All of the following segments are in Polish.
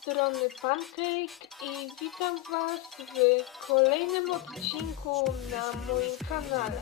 strony Pancake i witam Was w kolejnym odcinku na moim kanale.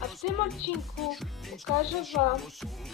A w tym odcinku pokażę Wam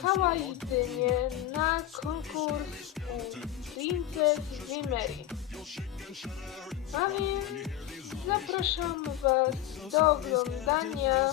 kawaii dynię na konkurs u Princess. A więc zapraszam Was do oglądania.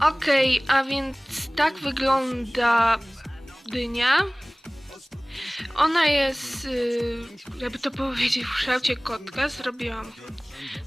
Okej, a więc tak wygląda dynia. Ona jest, y, jakby to powiedzieć, w kształcie kotka. Zrobiłam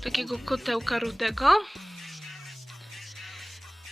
takiego kotełka rudego.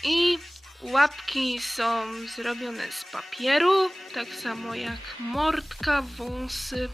I łapki są zrobione z papieru, tak samo jak mordka, wąsy,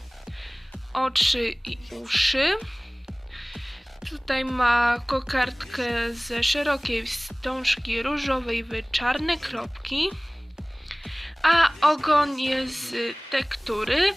oczy i uszy. Tutaj ma kokardkę ze szerokiej wstążki różowej w czarne kropki a ogon jest z tektury,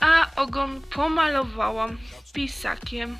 a ogon pomalowałam pisakiem.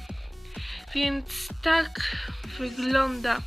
Więc tak wygląda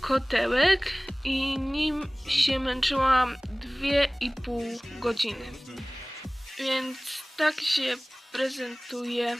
kotełek i nim się męczyłam 2,5 godziny. Więc tak się prezentuje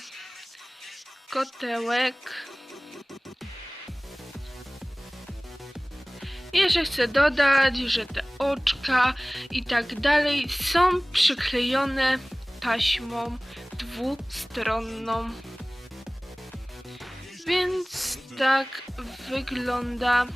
kotełek. Jeszcze chcę dodać, że te oczka i tak dalej są przyklejone taśmą dwustronną. Więc tak wygląda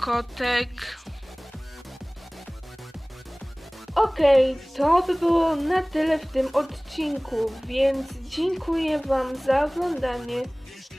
kotek. Okej, to by było na tyle w tym odcinku, więc dziękuję Wam za oglądanie.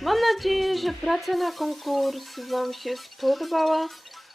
Mam nadzieję, że praca na konkurs Wam się spodobała,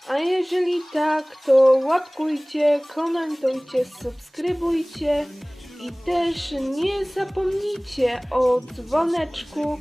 a jeżeli tak, to łapkujcie, komentujcie, subskrybujcie i też nie zapomnijcie o dzwoneczku,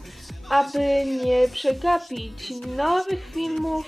aby nie przegapić nowych filmów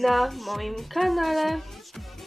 na moim kanale.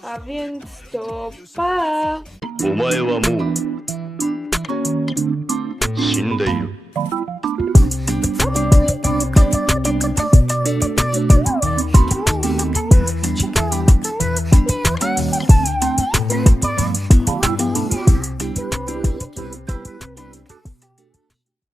A więc to pa! お前はもう死んでいる